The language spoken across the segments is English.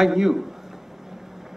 I knew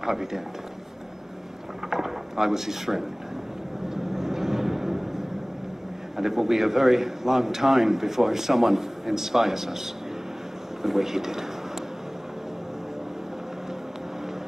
Harvey Dent. I was his friend. And it will be a very long time before someone inspires us the way he did.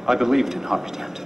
I believed in Harvey Dent.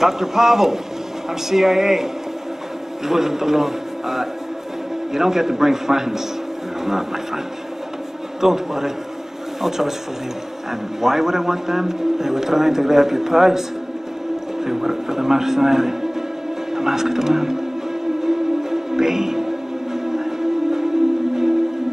Dr. Pavel, I'm CIA. It wasn't alone. Uh, you don't get to bring friends. No, not my friends. Don't worry. I'll trust for you. And why would I want them? They were trying to grab your prize. They work for the mercenary. The masked man. Bane.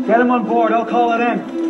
Get him on board. I'll call it in.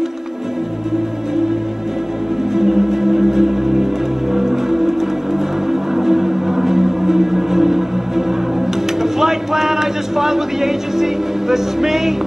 Filed with the agency, this is me,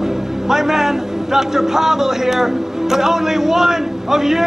my man, Dr. Pavel here, but only one of you.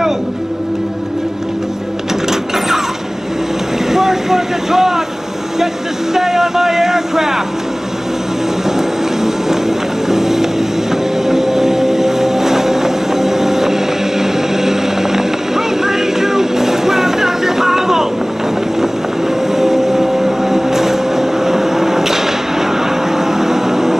First one to talk gets to stay on my aircraft.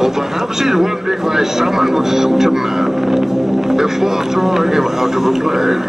Or perhaps he's wondering why someone would shoot a man uh, before throwing him out of a plane.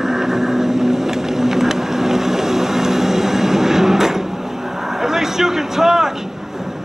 At least you can talk!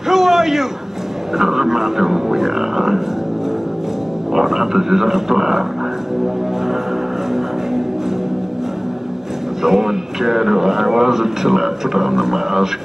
Who are you? It doesn't matter who we are. What matters is our plan. No one cared who I was until I put on the mask.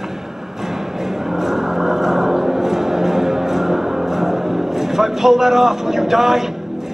I pull that off, will you die?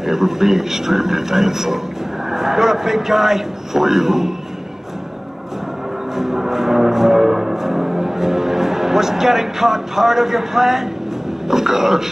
It would be extremely painful You're a big guy. for you. Was getting caught part of your plan? Of course.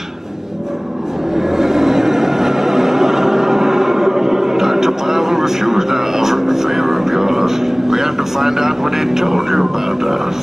Dr. Pavel refused our offer in favor of yours. We had to find out what he told you about us.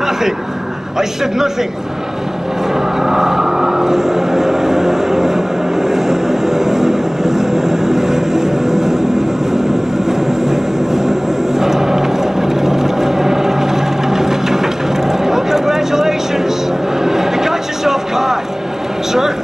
Nothing. I said nothing.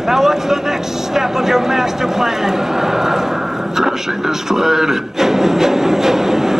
Now what's the next step of your master plan? Crashing this plane.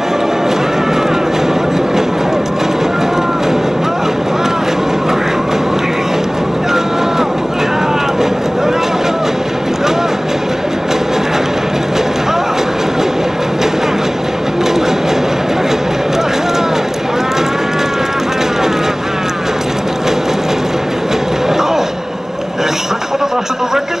the wreckage,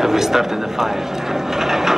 Have we started the fire?